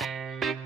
Thank you.